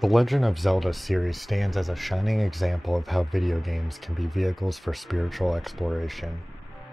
The Legend of Zelda series stands as a shining example of how video games can be vehicles for spiritual exploration.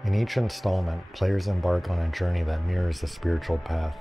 In each installment, players embark on a journey that mirrors the spiritual path.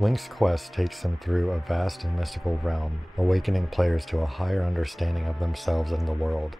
Link's quest takes them through a vast and mystical realm, awakening players to a higher understanding of themselves and the world.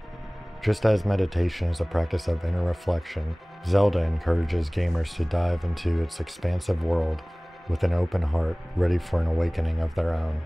Just as meditation is a practice of inner reflection, Zelda encourages gamers to dive into its expansive world with an open heart, ready for an awakening of their own.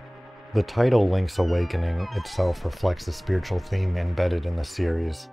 The title Link's Awakening itself reflects the spiritual theme embedded in the series.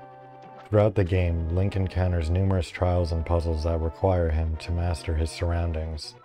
Throughout the game, Link encounters numerous trials and puzzles that require him to master his surroundings,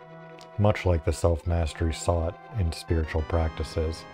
much like the self-mastery sought in spiritual practices.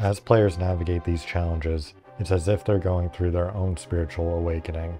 As players navigate these challenges, it's as if they're going through their own spiritual awakening,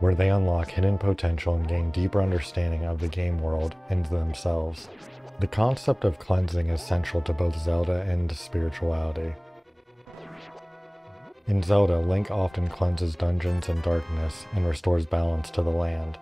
where they unlock hidden potential and gain deeper understanding of the game world and themselves. The concept of cleansing is central to both Zelda and spirituality. In Zelda, Link often cleanses dungeons and darkness and restores balance to the land.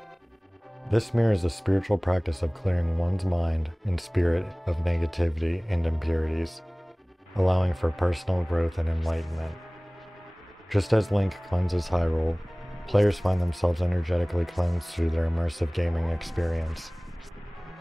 This mirrors the spiritual practice of clearing one's mind and spirit of negativity and impurities, allowing for personal growth and enlightenment. Just as Link cleanses Hyrule, players find themselves energetically cleansed through their immersive gaming experience.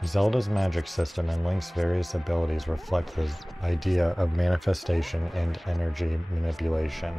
Zelda's magic system and Link's various abilities reflect the idea of manifestation and energy manipulation.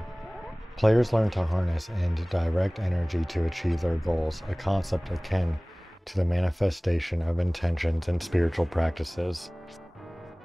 Players learn to harness and direct energy to achieve their goals, a concept akin to the manifestation of intentions in spiritual practices.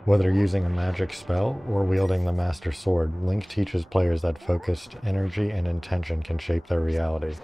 Whether using a magic spell or wielding the Master Sword, Link teaches players that focused energy and intention can shape their reality.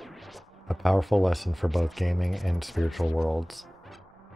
A powerful lesson for both gaming and spiritual worlds.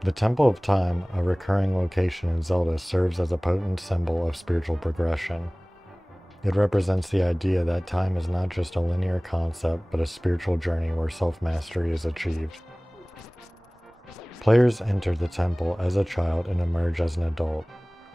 The Temple of Time, a recurring location in Zelda, serves as a potent symbol of spiritual progression. It represents the idea that time is not just a linear concept, but a spiritual journey where self-mastery is achieved. Players enter the temple as a child and emerge as an adult,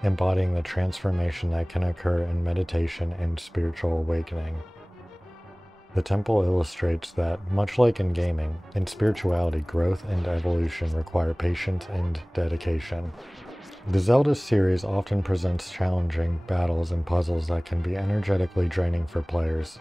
embodying the transformation that can occur in meditation and spiritual awakening. The temple illustrates that, much like in gaming, in spirituality, growth and evolution require patience and dedication. The Zelda series often presents challenging battles and puzzles that can be energetically draining for players.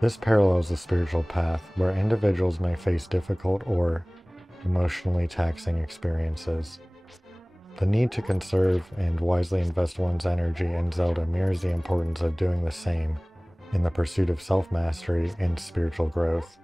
This parallels the spiritual path, where individuals may face difficult or emotionally taxing experiences. The need to conserve and wisely invest one's energy in Zelda mirrors the importance of doing the same in the pursuit of self-mastery and spiritual growth.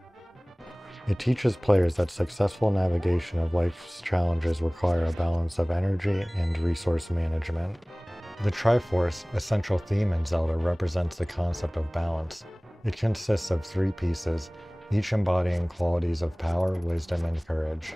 It teaches players that successful navigation of life's challenges require a balance of energy and resource management. The Triforce, a central theme in Zelda, represents the concept of balance. It consists of three pieces, each embodying qualities of power, wisdom, and courage.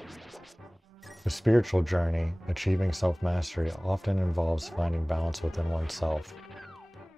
The spiritual journey, achieving self-mastery, often involves finding balance within oneself.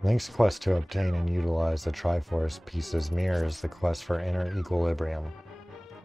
Link's quest to obtain and utilize the Triforce pieces mirrors the quest for inner equilibrium,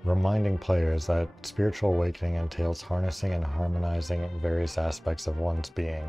reminding players that spiritual awakening entails harnessing and harmonizing various aspects of one's being.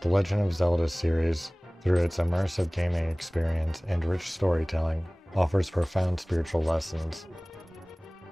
The Legend of Zelda series, through its immersive gaming experience and rich storytelling, offers profound spiritual lessons.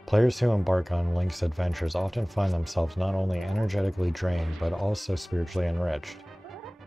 Players who embark on Link's adventures often find themselves not only energetically drained, but also spiritually enriched.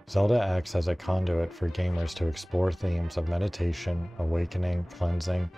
Zelda acts as a conduit for gamers to explore themes of meditation, awakening, cleansing,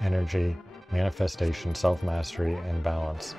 energy, manifestation, self-mastery, and balance,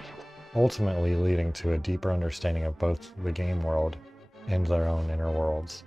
ultimately leading to a deeper understanding of both the game world and their own inner worlds.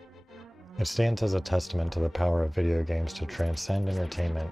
It stands as a testament to the power of video games to transcend entertainment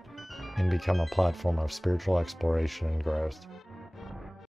and become a platform of spiritual exploration and growth.